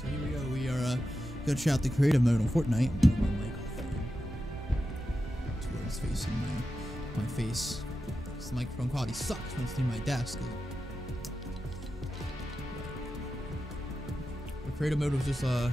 So here we go. We are uh, gonna try out the creative mode on Fortnite. Towards facing my my face. the microphone quality sucks when it's near my desk. The creative mode was just uh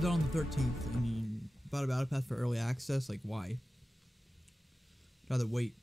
comes out on the 13th and you bought a battle pass for early access like why? I'd rather wait.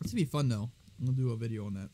It's gonna be fun though. I'm gonna do a video on that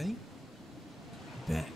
okay bet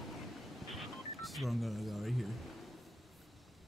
this is where i'm gonna go right here.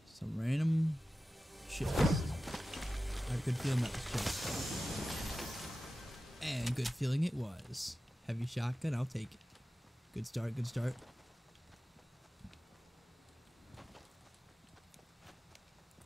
Some random shit i good feeling that was chest and good feeling it was. Heavy shotgun i'll take it. Good start good start.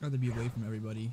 Rather be away from everybody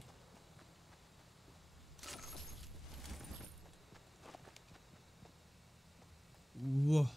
Whoa.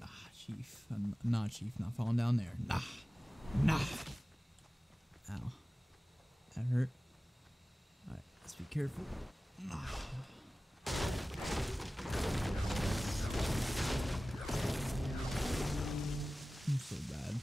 Nah, chief. I'm, nah, chief. Not falling down there. Nah. Nah. Ow. That hurt. Alright, let's be careful. Nah. I'm so bad.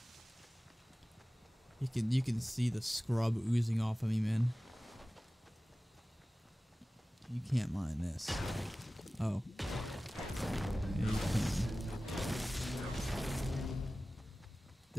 You can you can see the scrub oozing off of me, man. You can't mind this. Oh. Yeah,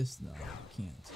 This no, you can't.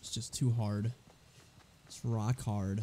It's just too hard. It's rock hard.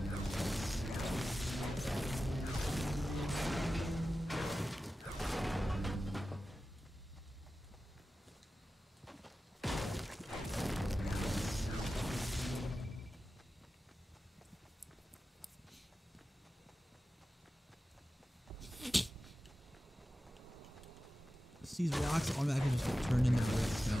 These rocks automatically just get turned into bricks, man.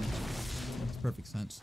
Makes perfect sense.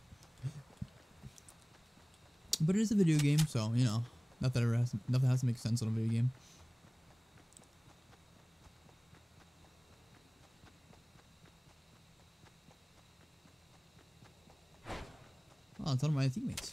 But it is a video game, so you know, nothing ever has nothing has to make sense on a video game. Oh, it's one of my teammates.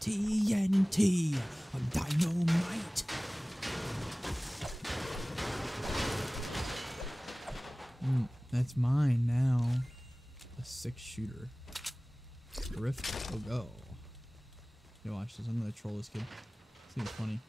TNT, I'm dynamite. Mm, that's mine now. A six shooter. Rift go. Yo, watch this. I'm gonna troll this kid. Seems funny.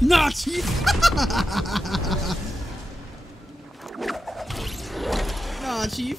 Nazi! nah, chief.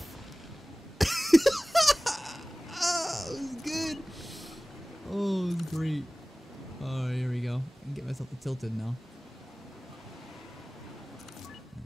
oh, it was good. Oh, it was great. Oh, here we go. I can get myself a tilted now.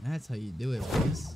That's how you do it, boys.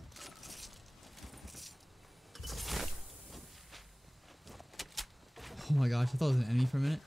Oh my gosh, I thought it was an enemy for a minute.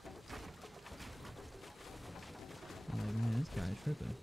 I'm like, man, this guy's tripping.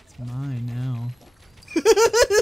It's mine now.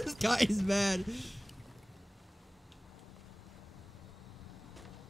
this guy is mad.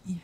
Yeah.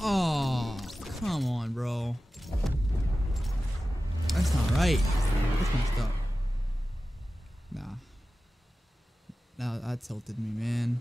Oh, come on, bro. That's not right. That's messed. Nah. Nah, that tilted me, man.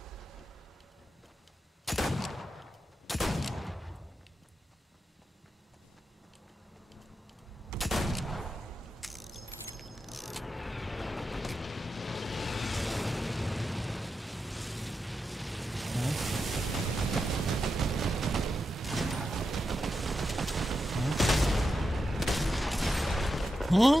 Huh?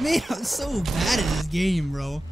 Man, I'm so bad at this game, bro.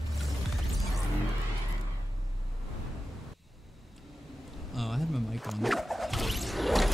Oh, I had my mic on.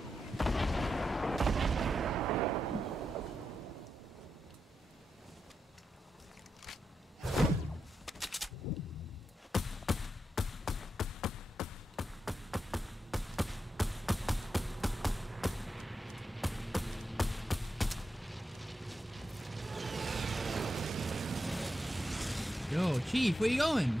Yo, Chief, where you going?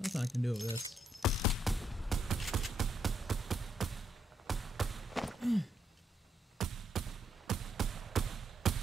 Nothing I can do with this.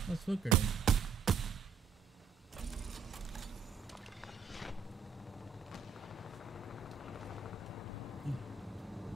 What's Flicker in?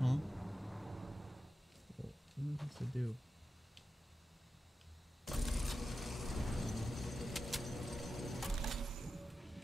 Huh? Well, what am I to do?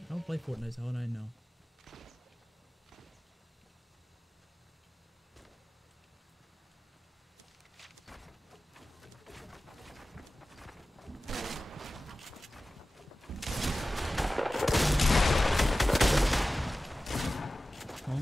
I don't play Fortnite, how would I know? Huh?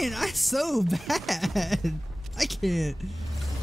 Man, I'm so bad. I can't.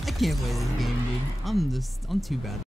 I can't play this game, dude. I'm just. I'm too bad.